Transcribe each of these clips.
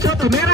derecho, Tomera.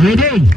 Ready.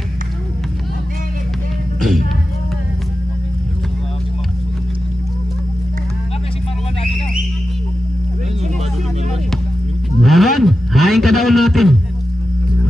Meron, hain ka daw natin.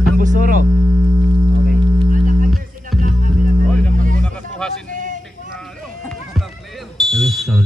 Ang busoro. Okay. Luzon.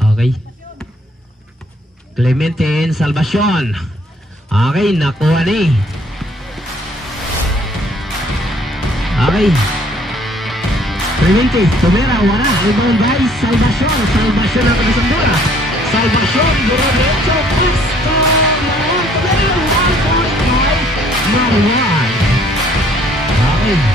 Okay. Clementine Salvacion. Okay, nakuha ni. Okay. Clemente, Tumera, wala. Ibang guys, Salvacion. Salvacion ang isang bola. Salvacion, duro derecho, by Marwan.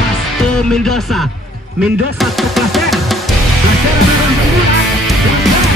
Pass to Mendoza. Mendoza to Placer. Placer sa bola. Placer.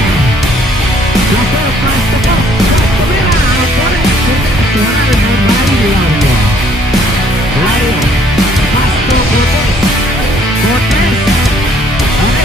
Placer, to post. Tumera, Cortez. Tuhan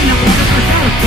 nakuha na Placer.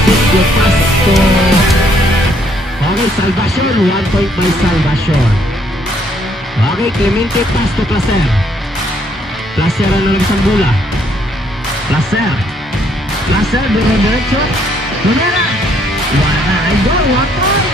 Francisco Pasto. Okay, Salvacion. One point by Salvacion. Okay, Clemente Pasto Placer. Placer ang nalagsang bola. Placer. Placer, duro derecho. Primera. Wala. Ay, goal. One point.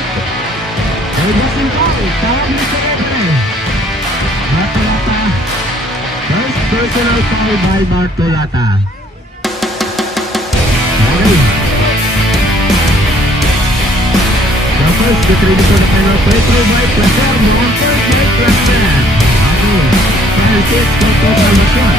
Ay, doesn't goal. Tawag ni Selebre. Bartolata. First personal foul by Bartolata. Okay. The first contributor na final play through by Placer. One point by Placer. Okay. Francisco to Salvacion.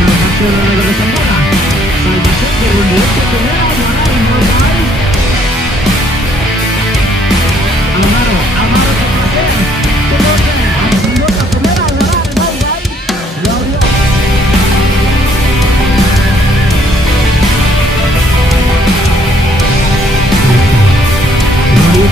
Salvacion ang nalagasang bola. Salvacion, duro derecho. Primera. Wala. More by Alvaro, Alvaro to Placer.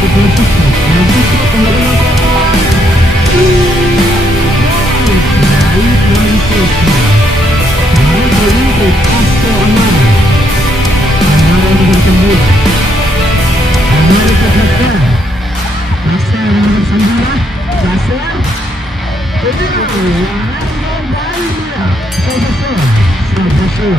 Laurio to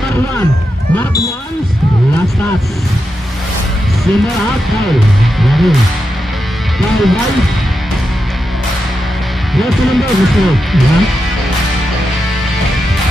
Francisco. Francisco, Zimmer Atau. Jawohl. to Weiß. Wer zu dem Börsenschlag? Ja.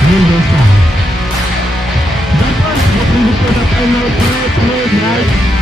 Nimm das da. Das war's. Wir kriegen das Einmal 3,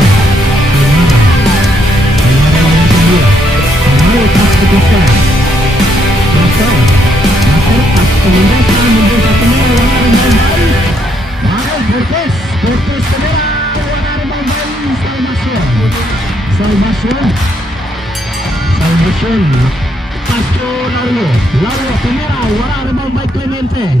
by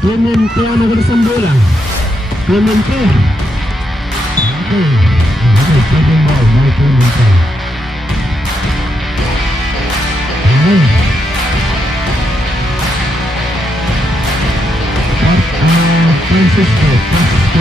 Clemente Clemente ang nagalisang bola Clemente Okay Okay Second ball by Clemente Okay Pas uh, Francisco Pasto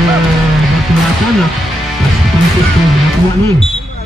Batulatanak Pasto Francisco Nakuha ni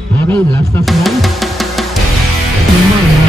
Okay last of one Semua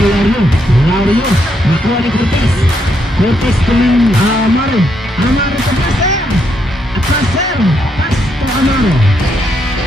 ke Lario Lario Nakuha ni Cortez Cortez keling Amaro Amaro ke Placer Placer Pas to Amaro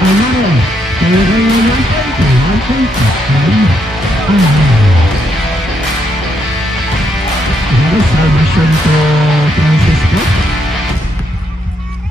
Amaro Kaya-kaya yang penting Yang penting Amaro Lalu Salvacion to Francisco.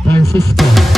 Francisco.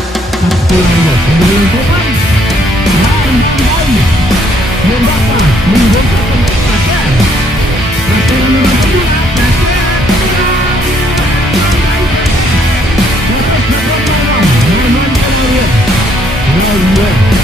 bola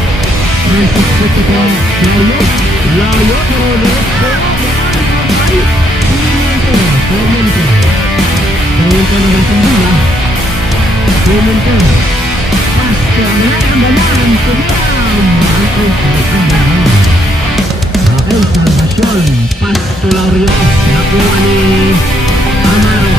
Amaro,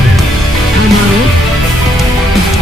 Amaro, Amaro,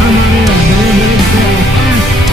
Amaro,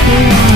Amaro,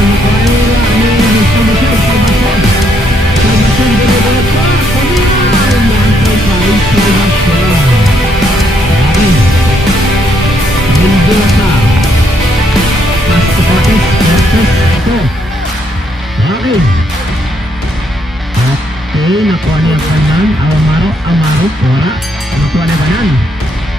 nakuannya Clemente, almaro almaro ora nakuannya panan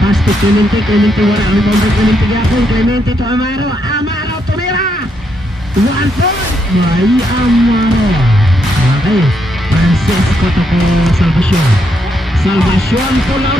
pasti clemente clemente ora clemente yakun clemente amaro amaro tumira one point bayi amaro Oke, Francisco Toko Salvation Salvación por la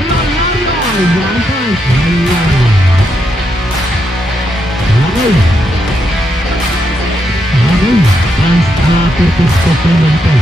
Kristo Clemente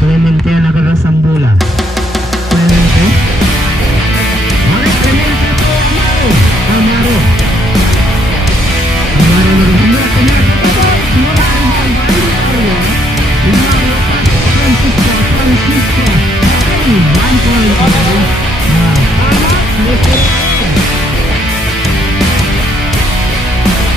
Clemente nakakasambula Clemente Mga Clemente Amaro Amaro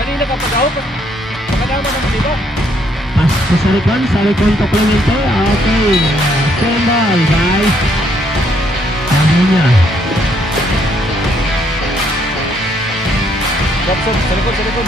Kanina ka pag-out, makadama naman dito. Ah, sa likon, sa likon to Clemente. Ah, okay. Stand by, guys. Ano niya? Robson, sa likon, sa likon.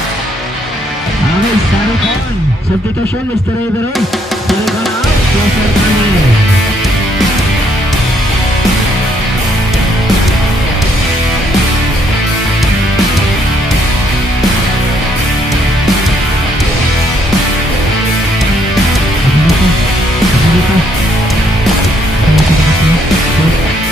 Okay, sa likon. Substitution, Mr. Rivero. Sa likon out, closer coming.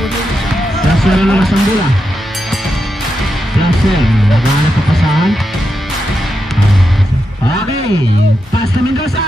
Flash na lumalas bola. Flash na. Nagana papasahan. Okay. Pass na Mendoza.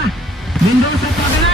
Mendoza pa ka na.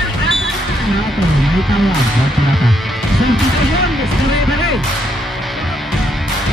May tawag. Nato na ka. Santification. Story pa rin.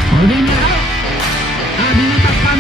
Holding na out. Ah, dinitakpan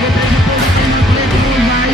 get ready for the final play to move by.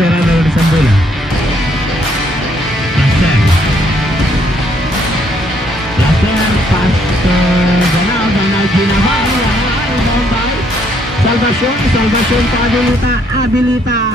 siaran dari bola. Pasar Laser pas ke Ronaldo, Ronaldo Salvation, Salvation kabilita, Abilita, Abilita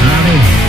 Claro.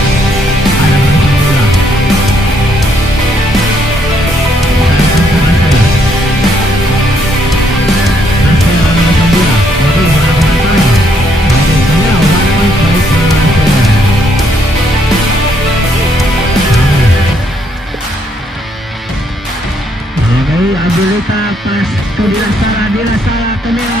Mas Kemila Sara Dila Sara Kemila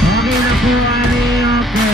Oke Nakuani Oke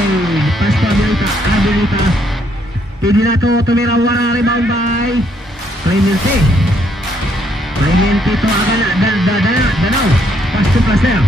Pas Pabilita Abilita Pidinato Kemila Wara Rebound by Clement T Clement Tito Agana Dan Dadana Danau Pas ke Placer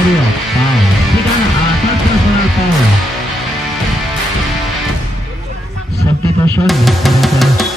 Oke Substitution.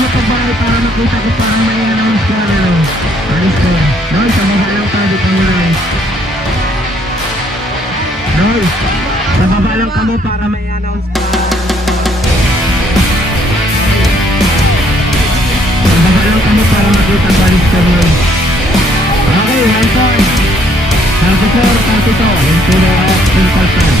34, 32. Into the central time.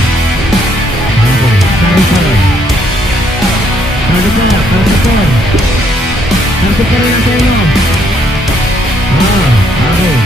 Okay, 34. Thirty-four, thirty-four. Thirty-four na sa inyo. Ah, okay.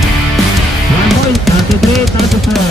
One point, thirty-three, thirty-four.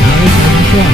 Okay, salvation.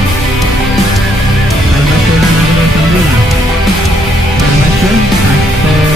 Salvation na natin ang sambula. Salvation, Pastor Francisco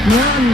to sa rikwan.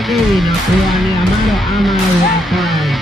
Okay, nakuha ni Amaro. Amaro, one point.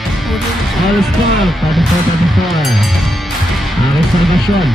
All score, 34-34. Okay, salvation.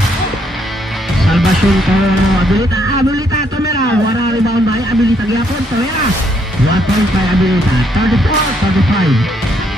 Salvation ko, abilita. Abilita, tumira. Wala rebound? Abilita, gyapon, tumira. One point by abilita. 34-35.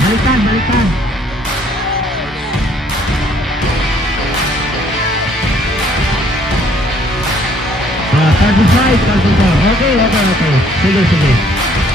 Balikan, balikan. Ah, 35, 34. Okay, okay, okay. Sige, sige.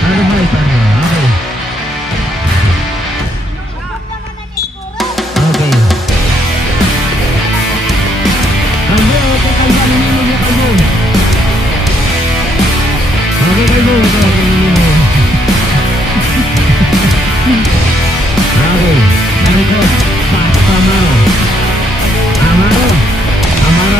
35, 34. Okay.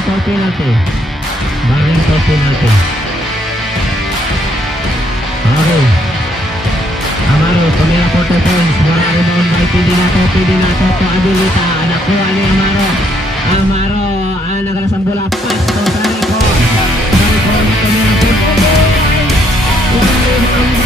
Penalty. Warning for penalty. Warning for penalty. Okay. Amaro, tumira po to points. Wala rebound by pwede na to, Abilita, ni Amaro. Amaro, nagalasang bola. Rebound by Pass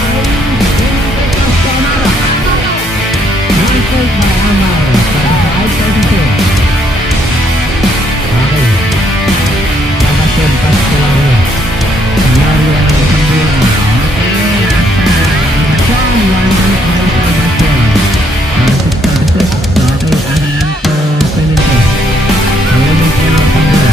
to Amaro. Point by Amaro. 35-32. Okay.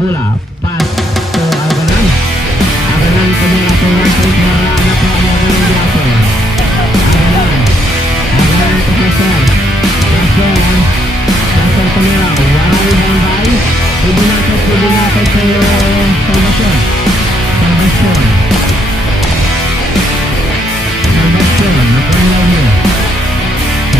บูลา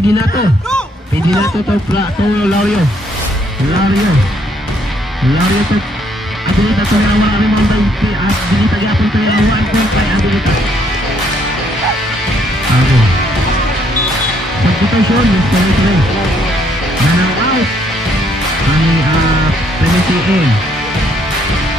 Pedinato. Pedinato to pla to Lario Lario Lario to habilita to yang wala memang baik habilita to yang wala ko kay habilita. Ako. Substitution is coming through. Manang out. Kami uh, Clemente in.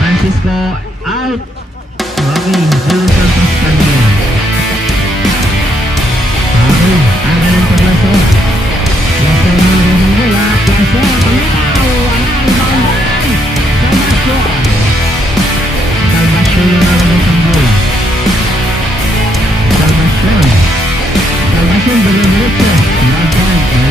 Francisco out.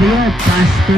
Mario Pastor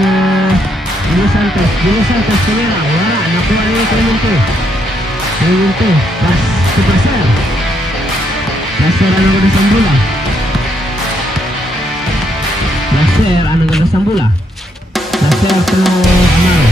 Dino Santos Dino Santos Pereira Wala Nakuha niya kay Pas Ke Pasar Pasar anak Gada Sambula Pasar anak Gada Sambula Pasar Penuh amal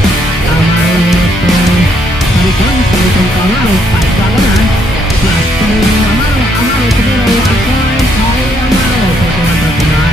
Amaro Salikon Salikon Kamaro Pasar Anang Pasar Amaro Amaro Amaro Amaro Amaro Amaro Amaro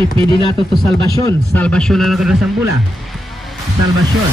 44, 41. Okay, pili nato to Salvacion. Salvacion na nagkada sa bula. Salvacion.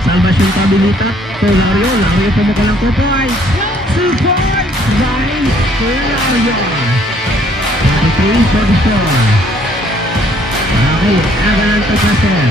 Salvacion kabilita. To Lario. Lario po mo ka lang 2 points. 2 points by Lario. 43, 44. Okay, agalan to Placer.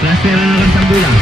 Placer ang nakan sa bula.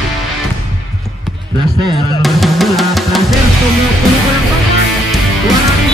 Placer ang nakan sa bula. Placer, tumutulo ko lang paman. Wala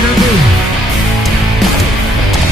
By Clemente.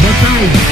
Okay.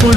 Score,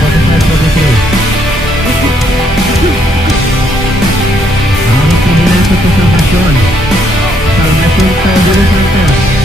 45-43. Okay, pili natin ito Salvacion. Salvacion to Dilo Santos.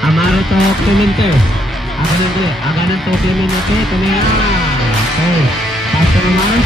Amaro to Clemente. Aganan to. Aganan to Clemente. Tumera. Okay. Pass to Amaro.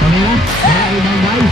Tumera. Wala ibang bay.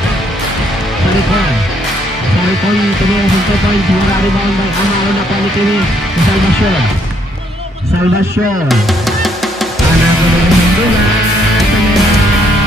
Sa likod. Sa likod. Tumera sa 2 points. Wala rebound by Amaro na panikini. Sa Salvacion. Salvacion. Anak ko na yung point.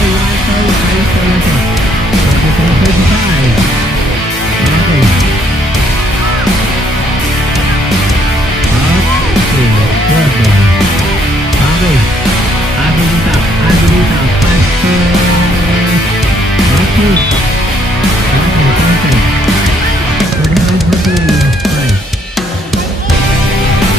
Salvacion. 43-45.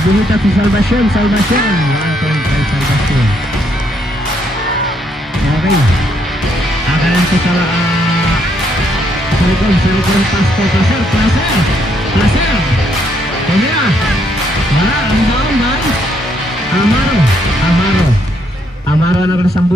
Abilita si Salvacion, Salvacion. One point by Salvacion. Okay. Agalan ko sa uh, sa likod, sa likod pass ko. Placer, placer. Placer. Kumira. Wala, ang down by Amaro. Amaro. Amaro na kasang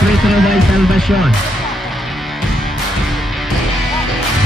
free throw by Salvacion.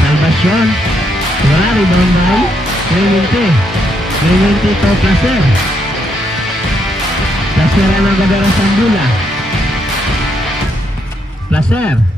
Salvacion. Wala, rebound by Clemente. Clemente to Placer. Placer ang nagadara sa bula. Placer. Placer,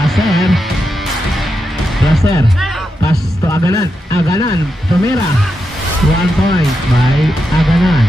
Placer. Placer. Pas to Aganan. Aganan. Pemera. One point by Aganan.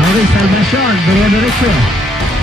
okay, Salvation. Dua derecho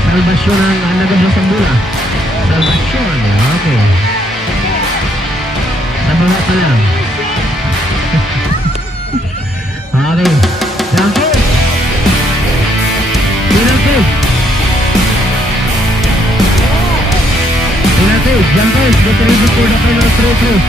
Salvation ang anak ng Salvation. Okay. Sa pa lang. okay. Thank you. Jangan jam terus, betul betul dah final terus terus.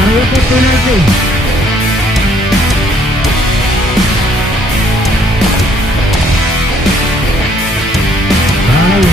Arwah pun penalti.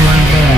Mantap.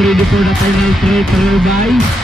through before the final terbaik.